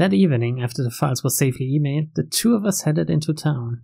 That evening, after the files were safely emailed, the two of us headed into town.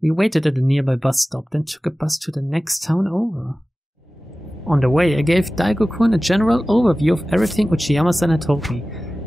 We waited at a nearby bus stop, then took a bus to the next town over. On the way, I gave Daigo-kun a general overview of everything Uchiyama-san had told me.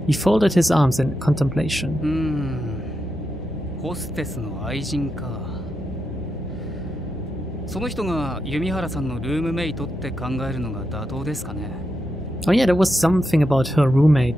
He folded his arms in contemplation. うーんホステスの愛人かその人が弓原さんのルームメイトって考えるのが妥当ですかね Oh yeah, there was something about her roommate,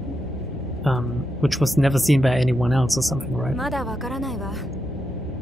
um, which was never seen by anyone else or something, right? まだわからないわ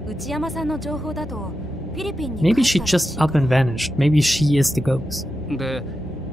内山さんの情報だとフィリピンに Maybe 帰 she ったらし just いから up and vanished. Maybe she is the ghost. で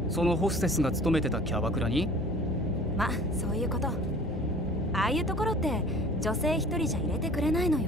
そのホステスが勤めてたキャバクラにまあそういうことああいうところって女性一人じゃ入れてくれないのよ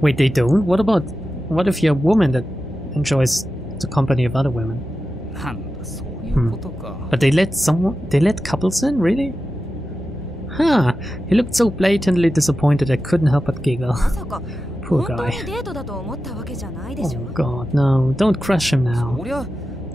Wait, they don't? What about what if you're a woman that enjoys the company of other women? なんだそういうことか、 But they let someone they let couples in, really? Huh. He looked so blatantly disappointed I couldn't help but giggle. まさか Poor 本当 guy. にデートだと思ったわけじゃないでしょ Oh god, no. Don't crush him now. そりゃ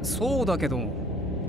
そうだけど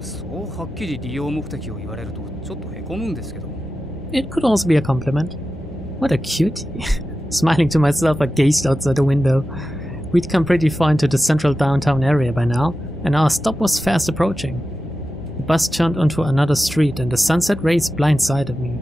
そうはっきり利用目的を言われるとちょっとへこむんですけど It could also be a compliment. What a cutie. Smiling to myself, I gazed outside the window. We'd come pretty far into the central downtown area by now, and our stop was fast approaching. The bus turned onto another street, and the sunset rays blindsided me.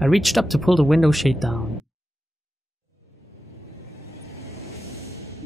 I reached up to pull the window shade down.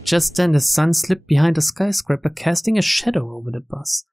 Just then the sun slipped behind a skyscraper, casting a shadow over the bus.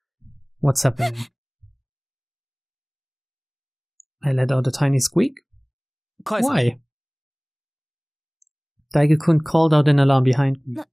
What's happening? I let out a tiny squeak. Kaiser. Why? Daigo-kun called out an alarm behind me.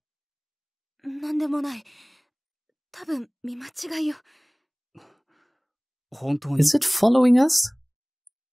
Is it following us?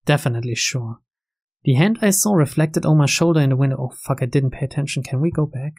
Definitely sure. The hand I saw reflected on my shoulder in the window. Oh fuck, I didn't pay attention. Can we go back?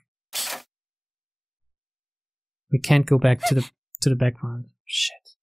We can't go back to the to the background. Shit.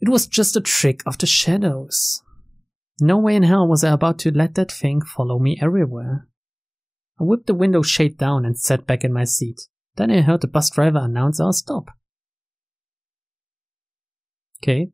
It was just a trick of the shadows. No way in hell was I about to let that thing follow me everywhere. I whipped the window shade down and sat back in my seat. Then I heard the bus driver announce our stop. Okay.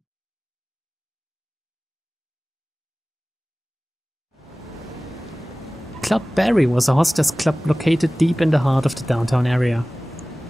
Club Barry was a hostess club located deep in the heart of the downtown area.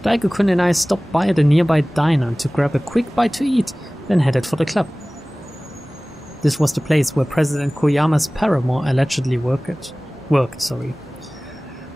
Daigo-kun and I stopped by at a nearby diner to grab a quick bite to eat, then headed for the club. This was the place where President Koyama's paramour allegedly worked. Worked, sorry.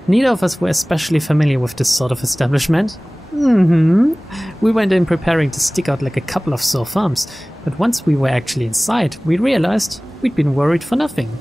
Neither of us were especially familiar with this sort of establishment. Mm-hmm. We went in preparing to stick out like a couple of sore thumbs, but once we were actually inside, we realized we'd been worried for nothing.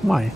Why?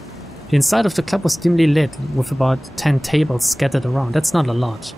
The inside of the club was dimly lit, with about 10 tables scattered around. That's not a lot.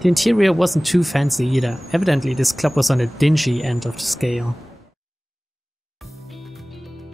The interior wasn't too fancy either. Evidently, this club was on the dingy end of the scale.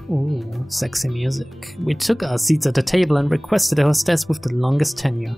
Ooh, sexy music. We took our seats at the table and requested a hostess with the longest tenure.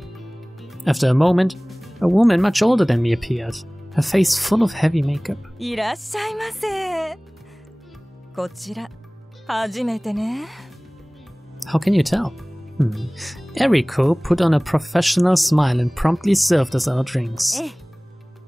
After a moment, a woman much older than me appeared, her face full of heavy makeup. いらっしゃいませこちら初めてね How can you tell? Hmm. Eriko put on a professional smile and promptly served us our drinks. え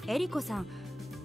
えエリコさん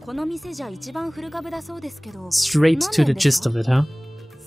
この店じゃ一番古株だそうですけど Straight to the 何年です gist か of it, huh?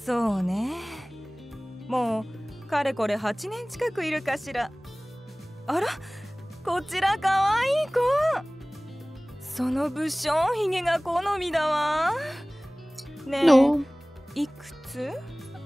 そうねもうかれこれ8年近くいるかしらあらこちらかわいい子そのブッションひげが好みだわねえ No, いくつ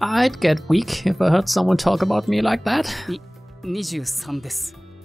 I'd get weak if I heard someone talk about me like that.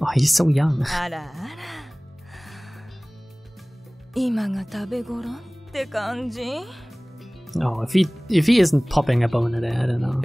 Oh, he's so young. oh, if he if he isn't popping a boner there, I don't know.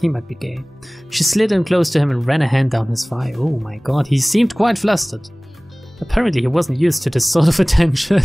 He might be gay. She slid in close to him and ran a hand down his thigh. Oh my god, he seemed quite flustered. Apparently he wasn't used to this sort of attention.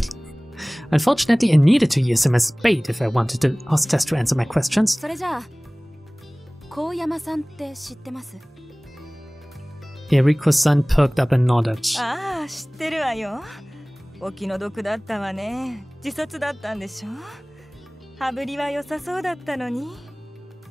Unfortunately, I needed to use him as bait if I wanted the hostess to answer my questions. それじゃあ高山さんって知ってます Eriko-san perked up and nodded. ああ知ってるわよお気の毒だったわね自殺だったんでしょ羽振りは良さそうだったのに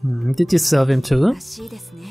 Hmm, did you serve him too? らしいですね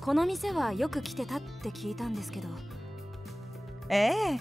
この店はよく来てたって聞いたんですけどええ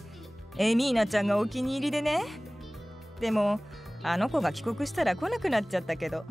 エミーナちゃんがお気に入りでねでも あの子が帰国したら来なくなっちゃったけど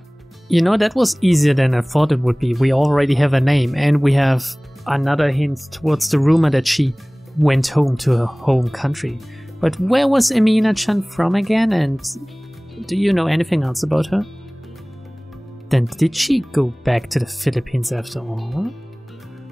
You know, that was easier than I thought it would be. We already have a name, and we have another hint towards the rumor that she went home to her home country. But where was Emina Chan from again, and do you know anything else about her? Then did she go back to the Philippines after all?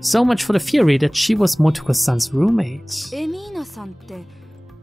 So much for the theory that she was Motoko-san's roommate. エミーナさんって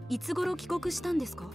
いつ頃帰国したんですか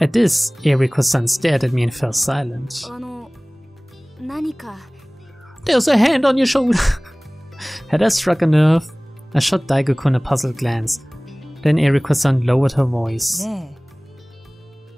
At this, Eriko-san stared at me and fell silent. あの何か There's a hand on your shoulder! Had I struck a nerve? I shot Daigo-kun a puzzled glance. Then Eriko-san lowered her voice. ねえ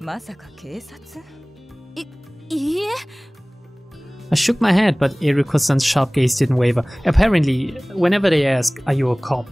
まさか警察いいえ I shook my head, but Eriko-san's sharp gaze didn't waver. Apparently, whenever they ask, are you a cop?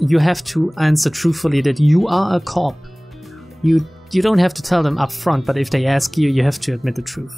You have to answer truthfully that you are a cop. You you don't have to tell them up front, but if they ask you, you have to admit the truth.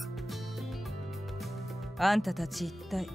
あんたたち一体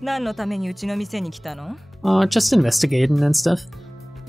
何のためにうちの店に来たの Uh, just investigating and stuff.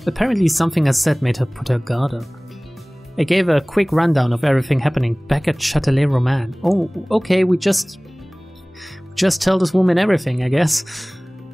Apparently something I said made her put her guard up. I gave her a quick rundown of everything happening back at Châtelet Roman. Oh, okay, we just... just tell this woman everything, I guess.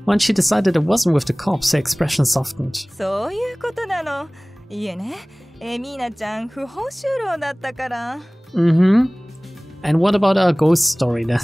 Once she decided it wasn't with the cops, her expression softened. そういうことなのいいえねエミーナちゃん不法就労だったから Mm-hmm. And what about our ghost story then?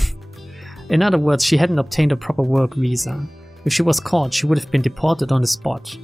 In other words, she hadn't obtained a proper work visa. If she was caught, she would have been deported on the spot.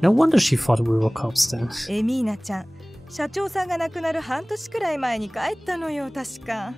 No wonder she thought we were cops then. エミーナちゃん社長さんが亡くなる半年くらい前に帰ったのよ確か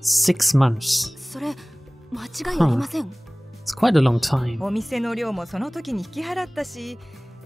Six months. それ間違いありません It's quite a long time. お店の量もその時に引き払ったし、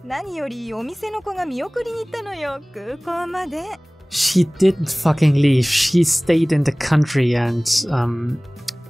何よりお店の子が見送りに行ったのよ、空港まで。She didn't fucking leave. She stayed in the country and um,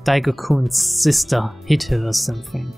Daigo-kun's sister hit her or something.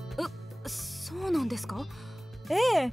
そうなんですかええ。ね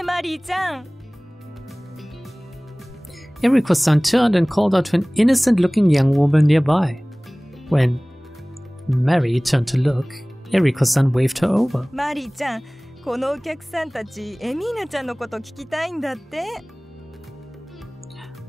え、マリーちゃん。Eriko-san turned and called out to an innocent looking young woman nearby. When Mary turned to look, Eriko-san waved her over. マリちゃん、このお客さんたち、エミーナちゃんのこと聞きたいんだって。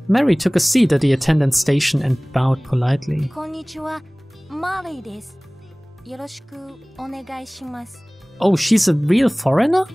Mary took a seat at the attendant station and bowed politely. こんにちは、マリです。よろしくお願いします。Oh, she's a real foreigner?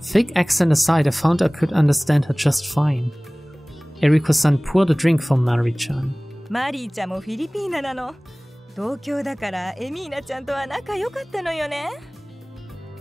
Thick accent aside, I found I could understand her just fine. Eriko-san poured a drink for Mari-chan. Mari-chan is もフィリピーナなの。同郷だからエミーナちゃんとは仲良かったのよね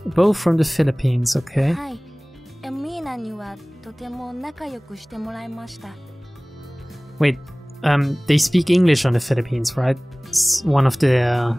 Both from the Philippines, okay? はい。エミーナにはとても仲良くしてもらいました。 Wait, um, they speak English on the Philippines, right? It's one of their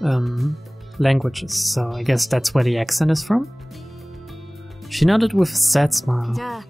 um, languages, so I guess that's where the accent is from? She nodded with a sad smile. じゃあ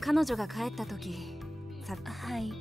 彼女が帰った時さはい。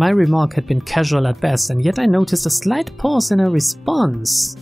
My remark had been casual at best, and yet I noticed a slight pause in her response.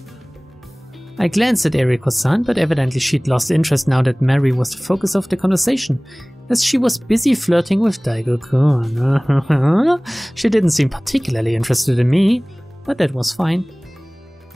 I glanced at Eriko-san, but evidently she'd lost interest now that Mary was the focus of the conversation, as she was busy flirting with Daigo-kun. she didn't seem particularly interested in me, but that was fine.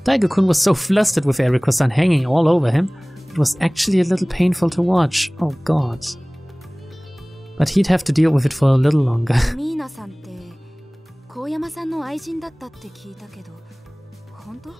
Daigo-kun was so flustered with Eriko-san hanging all over him, it was actually a little painful to watch. Oh god. But he'd have to deal with it for a little longer. エミーナさんって高山さんの愛人だったって聞いたけど本当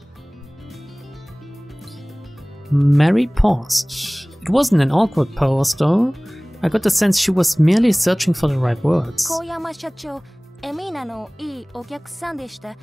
Mary paused. It wasn't an awkward pause, though. I got the sense she was merely searching for the right words. 高山社長、エミーナのいいお客さんでした。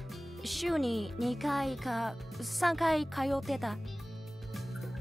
週に2回か3回通ってた。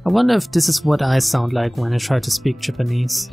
I wonder if this is what I sound like when I try to speak Japanese.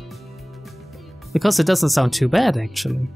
Because it doesn't sound too bad, actually.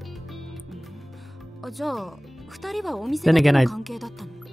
Then again, I,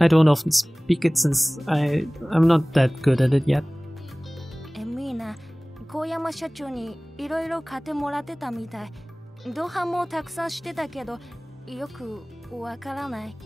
I don't often speak it since I, I'm not that good at it yet. 高山社長にいろいろ買ってもらってたみたい同伴もたくさんしてたけどよくわからない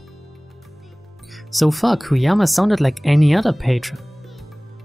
So far, Koyama sounded like any other patron.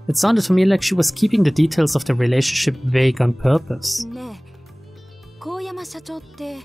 It sounded to me like she was keeping the details of the relationship vague on purpose. ねえ、高山社長って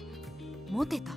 モテた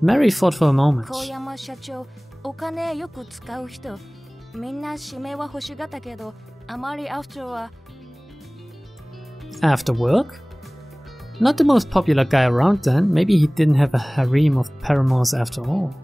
Mary thought for a moment. After work? Not the most popular guy around then, maybe he didn't have a harem of paramours after all.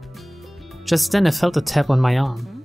Just then I felt a tap on my arm.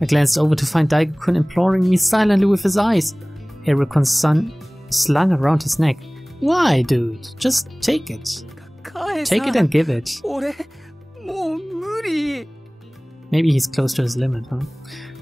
I glanced over to find Daigo-kun imploring me silently with his eyes. Eriko-san slung around his neck. Why, dude? Just take it. Take it and give it. Maybe he's close to his limit, huh?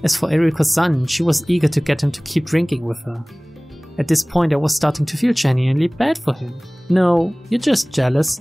As for Eriko-san, she was eager to get him to keep drinking with her. At this point, I was starting to feel genuinely bad for him. No, you're just jealous.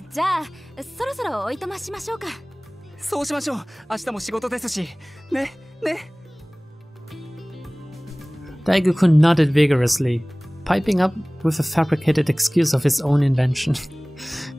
Daigo-kun nodded vigorously, piping up with a fabricated excuse of his own invention.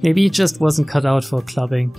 Maybe he just wasn't cut out for clubbing.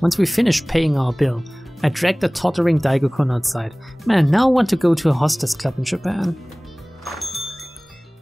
Once we finished paying our bill, I dragged the tottering Daigo-kun outside. Man, I now want to go to a hostess club in Japan.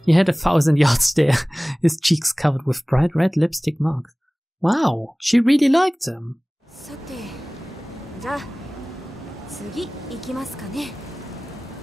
He had a thousand yard stare, his cheeks covered with bright red lipstick marks. Wow, she really liked him.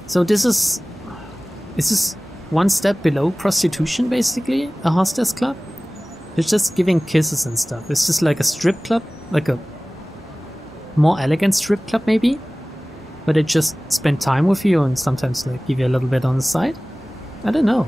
So this is... Is this one step below prostitution, basically? A hostess club? It's just giving kisses and stuff. Is this like a strip club? Like a more elegant strip club, maybe? Where they just spend time with you and sometimes like give you a little bit on the side? I don't know.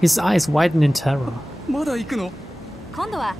His eyes widen in terror. まだ行くの今度は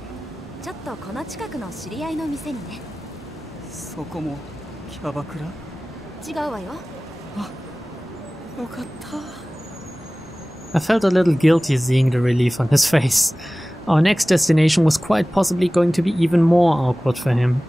ちょっとこの近くの知り合いの店にねそこもキャバクラ違うわよよかった I felt a little guilty seeing the relief on his face. Our next destination was quite possibly going to be even more awkward for him.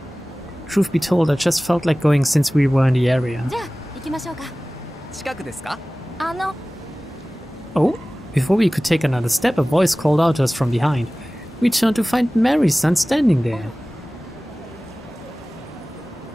Truth be told, I just felt like going since we were in the area. Oh? Before we could take another step, a voice called out to us from behind. We turned to find Mary-san standing there.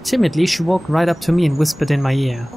Timidly, she walked right up to me and whispered in my ear.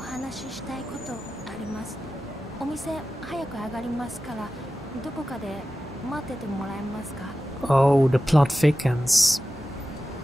ますからどこかで待っててもらえますか Oh, the plot thickens.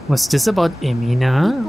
Was this about Emina?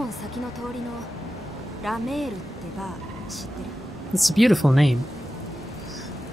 It's a beautiful name.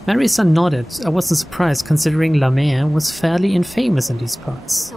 Mary-san nodded. I wasn't surprised considering La Mer was fairly infamous in these parts.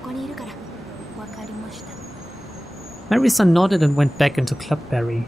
Mary-san nodded and went back into Clubberry.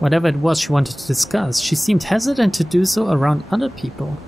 Whatever it was she wanted to discuss, she seemed hesitant to do so around other people.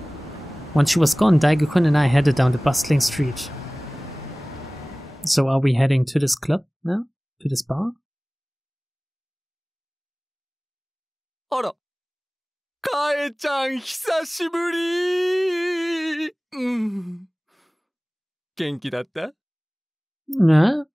Once she was gone, Daigo-kun and I headed down the bustling street. So are we heading to this club now? To this bar? Ara. Kae-chan, hisashiburi! Mm. Genki datta? Nah.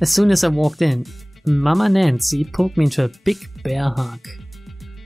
As soon as I walked in, Mama Nancy pulled me into a big bear hug.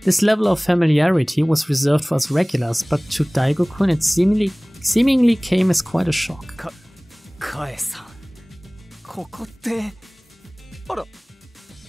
This level of familiarity was reserved for us regulars, but to Daigo-kun it seemingly, seemingly came as quite a shock. かカエさんここってあら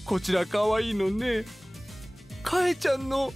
こちらかわいいのねカエちゃんの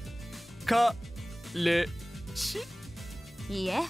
かれしいいえ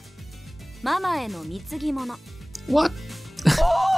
ママへの貢ぎ物 What?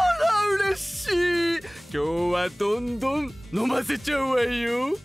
嬉しい。今日はどんどん飲ませちゃうわよ。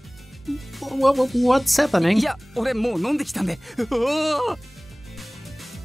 What, What's happening? いや、俺もう飲んできたんで。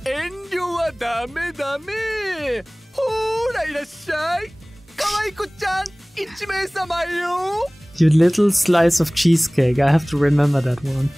遠慮はダメダメ。ほらいらっしゃい。可愛い子ちゃん一名様よ。You little slice of cheesecake, I have to remember that one.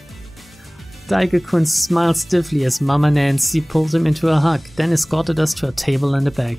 Daigo-kun smiled stiffly as Mama Nancy pulled him into a hug, then escorted us to a table in the back.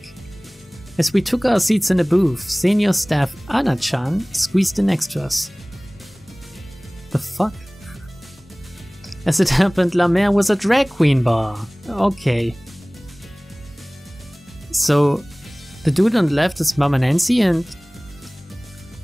As we took our seats in the booth, senior staff Anna-chan squeezed in next to us. The fuck? As it happened, La Mer was a drag queen bar. Okay. So, the dude on the left is Mama Nancy and...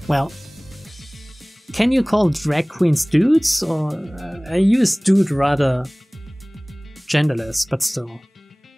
Well, can you call drag queens dudes? Or uh, I use dude rather genderless, but still.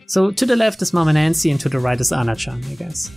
So to the left is Mama Nancy and to the right is Anna-chan, I guess.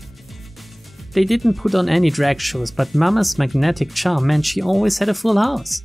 They didn't put on any drag shows, but Mama's magnetic charm meant she always had a full house.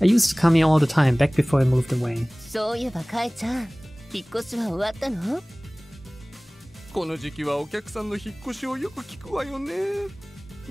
I used to come here all the time back before I moved away. そういえばかえちゃん引っ越しは終わったのこの時期はお客さんの引っ越しをよく聞くわよね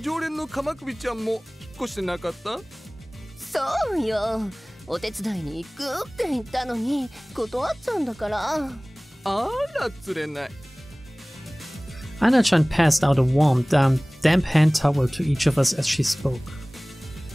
常連の鎌首ちゃんも引っ 越してなかったそうよお手伝いに行くって言ったのに断っちゃうんだから あら釣れない Anna-chan passed out a warm, damp, damp hand towel to each of us as she spoke.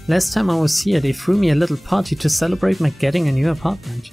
Last time I was here, they threw me a little party to celebrate my getting a new apartment.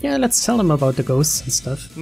Yeah, let's tell them about the ghosts and stuff.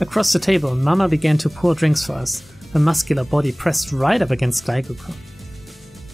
Across the table, Mama began to pour drinks for us, her muscular body pressed right up against Daigo-kun.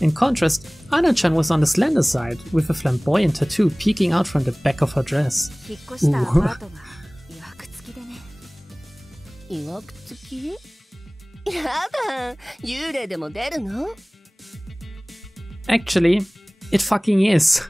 In contrast, Anna-chan was on the slender side, with a flamboyant tattoo peeking out from the back of her dress. Actually, it fucking is.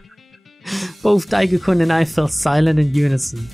Both Daigo-kun and I fell silent in unison.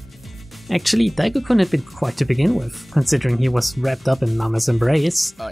Actually, Daigo-kun had been quiet to begin with, considering he was wrapped up in Mama's embrace. Oh,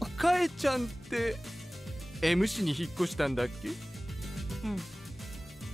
かかえちゃんって M 市に引っ越したんだっけ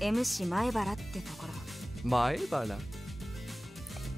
M 市前原ってところ前原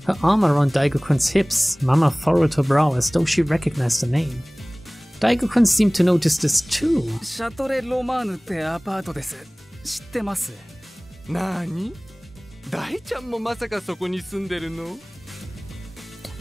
Her arm around Daigukun's hips, Mama furrowed her brow as though she recognized the name. Daigukun seemed to notice this too. シャトレ・ロマーヌってアパートです知ってますなに大ちゃんもまさかそこに住んでるの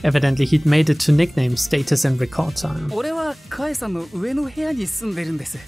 Evidently, he'd made it to nickname status and record time. 俺はカエさんの上の部屋に住んでるんです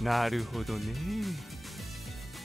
なるほどね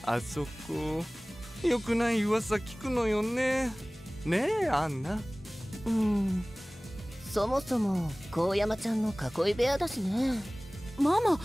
あそこよくない噂聞くのよねねえアンナうんそもそも高山ちゃんの囲い部屋だしねママ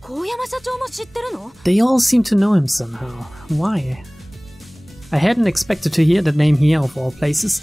高山社長も知ってるの They all seem to know him somehow. Why? I hadn't expected to hear the name here of all places.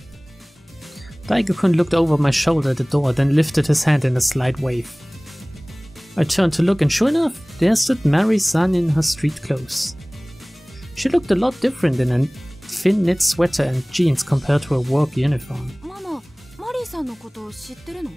Daigukun looked over my shoulder at the door, then lifted his hand in a slight wave. I turned to look, and sure enough, there stood Mary's son in her street clothes. She looked a lot different in a thin knit sweater and jeans compared to her work uniform. マママリーさんのこと知ってるの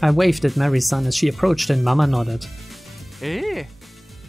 I waved at Mary's son as she approached, and Mama nodded. ええ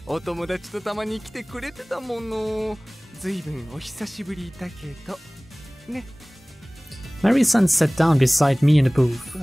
お友達とたまに来てくれてたものずいぶんお久しぶりだけどね Mary-san sat down beside me in the booth.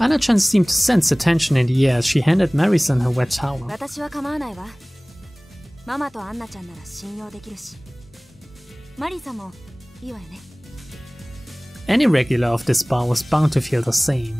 Anna-chan seemed to sense the tension in the air as she handed Mary-san her wet towel. Any regular of this bar was bound to feel the same.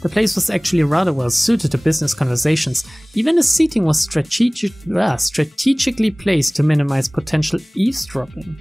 The place was actually rather well suited to business conversations, even the seating was strategic, uh, strategically placed to minimize potential eavesdropping.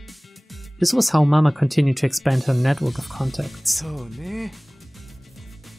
This was how Mama continued to expand her network of contacts.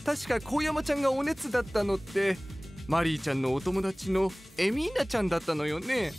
確か小山ちゃんがお熱だったのってマリーちゃんのお友達のエミーナちゃんだったのよね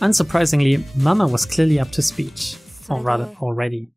Unsurprisingly, Mama was clearly up to speech, or rather already.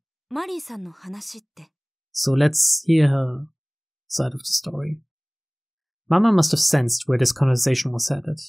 So let's hear her side of the story. Mama must have sensed where this conversation was headed.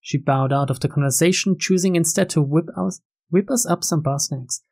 She bowed out of the conversation, choosing instead to whip, us whip us up some bar snacks.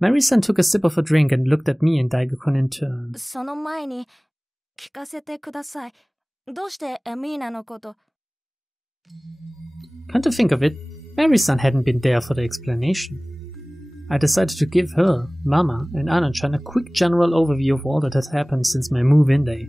Mary-san took a sip of her drink and looked at me and Daigukun in turn. その前に聞かせてくださいどうしてエミーナのこと Come to think of it, Mary-san hadn't been there for the explanation. I decided to give her, Mama, and Anna-chan a quick general overview of all that has happened since my move-in day.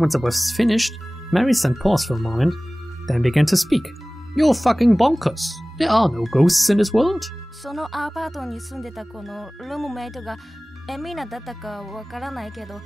Once I was finished, Mary sent pause for a moment, then began to speak. You're fucking bonkers! There are no ghosts in this world! そのアパートに住んでた子のルームメイトがエミナだったかわからないけど、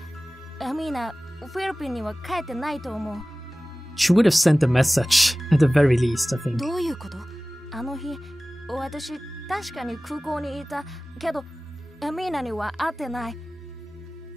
エミナ、フィリピンには帰ってないと思う。She would have sent a message, at the very least, I think. どういうことあの日、私確かに空港にいたけどエミーナには会ってない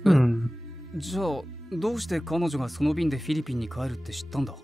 Hmm. じゃあどうして彼女がその便でフィリピンに帰るって知ったんだ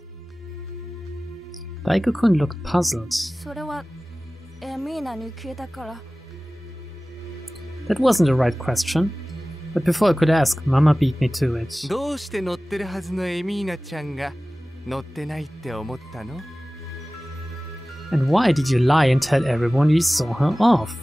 Daikokun looked puzzled. それはエエミーナに聞いたから That wasn't the right question. But before I could ask, Mama beat me to it. どうして乗ってるはずのエミーナちゃんが乗ってないって思ったの And why did you lie and tell everyone you saw her off?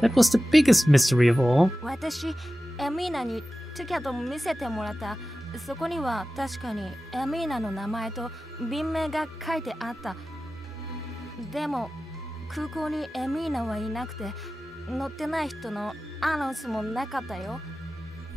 That was the biggest mystery of all.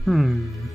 Hmm.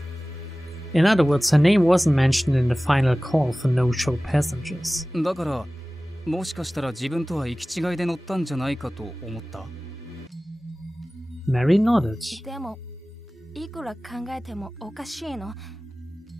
In other words, her name wasn't mentioned in the final call for no-show passengers. もしかしたら自分とは行き違いで乗ったんじゃないかと思った Mary nodded. でもいくら考えてもおかしいの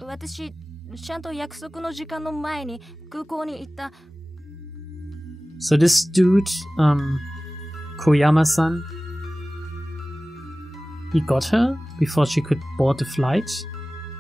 私ちゃんと約束の時間の前に空港に行った So this dude, um, Koyama-san, he got her before she could board the flight,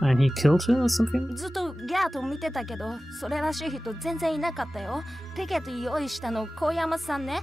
and he killed her or something? ずっと ギャーと見てたけどそれらしい人全然いなかったよティケット用意したの小山さんね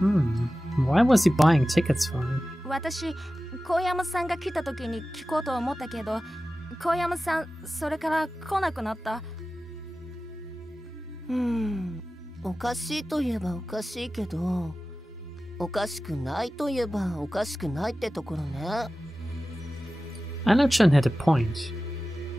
Hmm. Why was he buying tickets for her? 私小山さんが来た時に聞こうと思ったけど小山さんそれから来なくなったうんおかしいといえばおかしいけどおかしくないといえばおかしくないってところね Anna-chan had a point.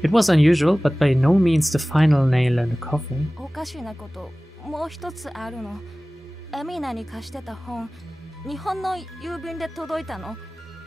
It was unusual, but by no means the final nail in the coffin. おかしなこともう一つあるのエミーナに貸してた本日本の郵便で届いたの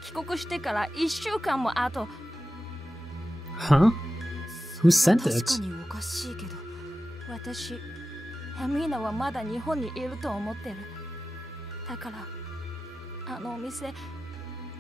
帰国してから1週間も後 Huh? Who sent 確 it? かにおかしいけど私エミーナはまだ日本にいると思ってるだからあのお店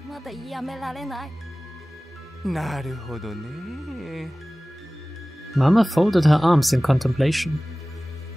まだやめられない なるほどね Mama folded her arms in contemplation.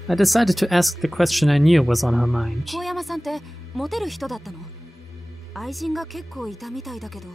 I decided to ask the question I knew was on her mind. 小山さんってモテる人だったの愛人が結構いたみたいだけど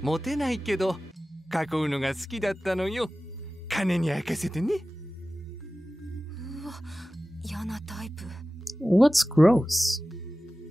モテないけど囲うのが好きだったのよ金に明かせてねうわ嫌なタイプ What's gross?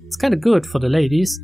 It's kinda good for the ladies.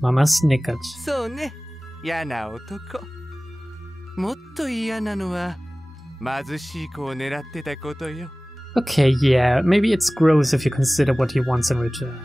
Mama snickered. そうね 嫌な男もっと嫌なのは貧しい子を狙ってたことよ Okay, yeah, maybe it's gross if you consider what he wants in return.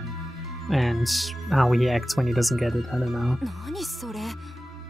And how he acts when he doesn't get it, I don't know. 何それ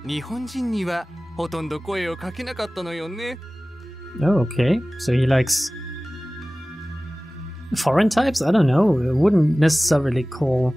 日本人にはほとんど声をかけなかったのよね Oh, okay. So he likes foreign types? I don't know. I wouldn't necessarily call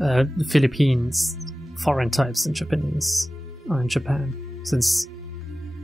uh, the Philippines foreign types in Japanese or in Japan, since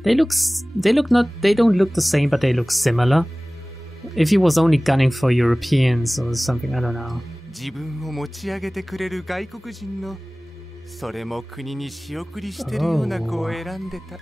they look s- they look not they don't look the same, but they look similar. If he was only gunning for Europeans or something, I don't know. 自分を持ち上げてくれる外国人のそれも国に仕送りしてるような子を選んでた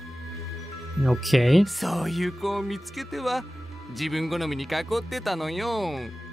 Okay. そういう子を見つけては自分好みに囲ってたのよ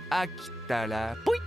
飽きたらポイ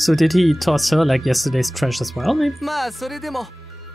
so did he toss her like yesterday's trash as well, maybe? まあそれでも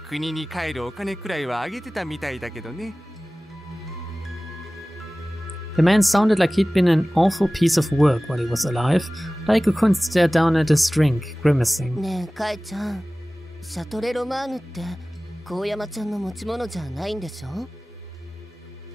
国に帰るお金くらいはあげてたみたいだけどね。The man sounded like he'd been an awful piece of work while he was alive. Daigo couldn't stare down at his drink, grimacing. ねえ、カイちゃん、シャトレロマーヌって高山ちゃんの持ち物じゃないんでしょ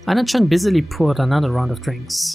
Anna-chan busily poured another round of drinks.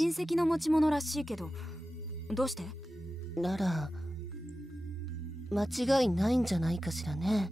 間違いないんじゃないかしらね。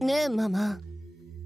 ねえママ。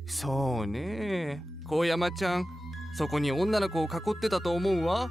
そうね高山ちゃんそこに女の子を囲ってたと思うわ。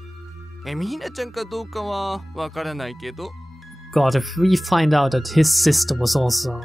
エミーナちゃんかどうかはわからないけど。God, if we find out that his sister was also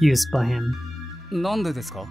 used by him. なんでですか？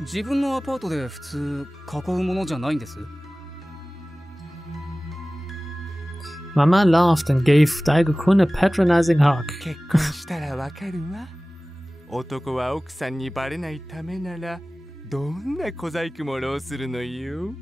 自分のアパートで普通囲うものじゃないんです？Mama laughed and gave Daiko-kun a patronizing hug. 結婚したらわかるわ男は奥さんにバレないためならどんな小細工も労するのよ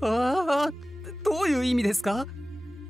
ああどういう意味ですか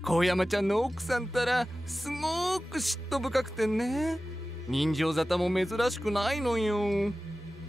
高山ちゃんの奥さんたらすごく嫉妬深くてね人情沙汰も珍しくないのよ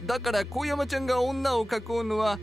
だから高山ちゃんが女を囲うのは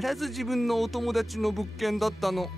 必ず自分のお友達の物件だったの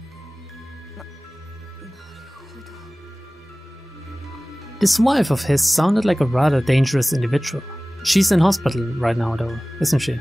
This wife of his sounded like a rather dangerous individual. She's in hospital right now though, isn't she?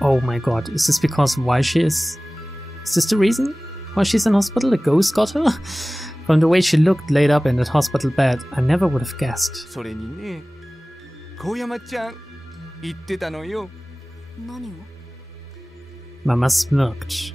Oh my god, is this because why she is... Is this the reason why she's in hospital? The ghost got her? From the way she looked laid up in that hospital bed, I never would have guessed. それにね高山ちゃん言ってたのよ何を Mama smirked.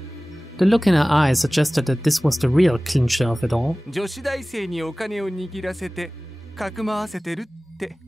The look in her eyes suggested that this was the real clincher of it all. 女子大生にお金を握らせて かくまわせてるって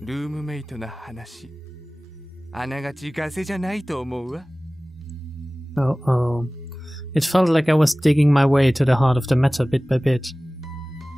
ルームメイトな話あながちガセじゃないと思うわ Oh oh. It felt like I was digging my way to the heart of the matter bit by bit.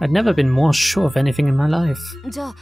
I'd never been more sure of anything in my life. じゃあ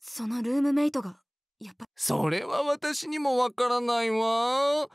そのルームメイトがやっぱそれは私にもわからないわ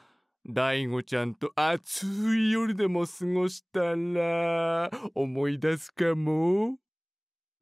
大悟ちゃんと暑い夜でも過ごしたら思い出すかも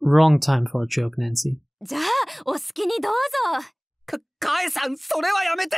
Wrong time for a joke, Nancy. じゃあお好きにどうぞか、カエさん、それはやめて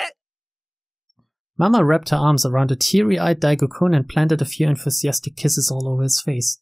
Mama wrapped her arms around a teary-eyed Daigo-kun and planted a few enthusiastic kisses all over his face.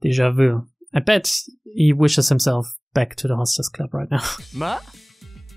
Deja vu. I bet he wishes himself back to the hostess club right now. まあ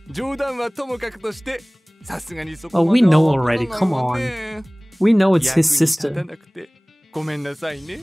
冗談はともかくとしてさすがにそこ Oh, ま we では know わから already. ない Come わ on. ね We know it's 役 his に立た sister. なくてごめんなさいね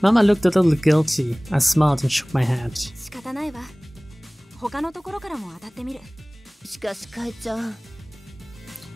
Mama looked a little guilty. I smiled and shook my head. 仕方ないわ。他のところからも当たってみる。しかし、カイちゃん。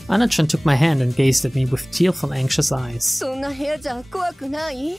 Anna-chan took my hand and gazed at me with tearful, anxious eyes. そんな部屋じゃ怖くない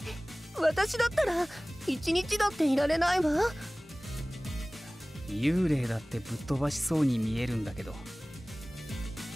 私だったら一日だっていられないわ。幽霊だってぶっ飛ばしそうに見えるんだけど。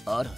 あら。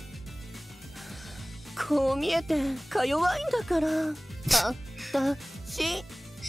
こう見えてか弱いんだから。あった。し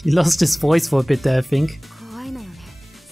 He lost his voice for a bit there, I think. 怖いのよね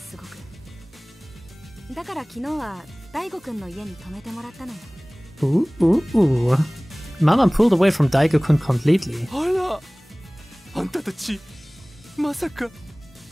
すごくだから昨日は大悟くんの家に泊めてもらったのよ Ooh, ooh, ooh. Mama pulled away from Daigo-kun completely. あらあんたたちまさか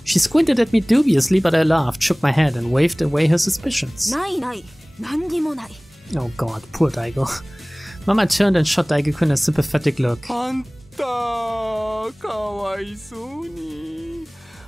She squinted at me dubiously, but I laughed, shook my head, and waved away her suspicions. ないない何にもない Oh god, poor Daigo. Mama turned and shot Daigo-kun a sympathetic look. あんたかわいそうに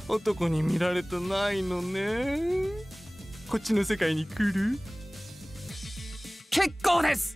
男に見られてないのねこっちの世界に来る結構です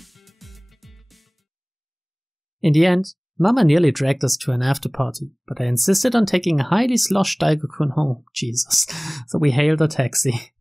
In the end, Mama nearly dragged us to an after party, but I insisted on taking a highly sloshed Daigo-kun home, Jesus, so we hailed a taxi.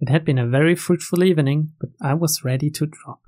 It had been a very fruitful evening, but I was ready to drop.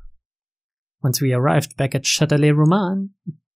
Once we arrived back at Châtelet Roman,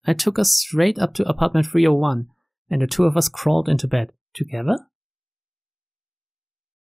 I took us straight up to apartment 301, and the two of us crawled into bed. Together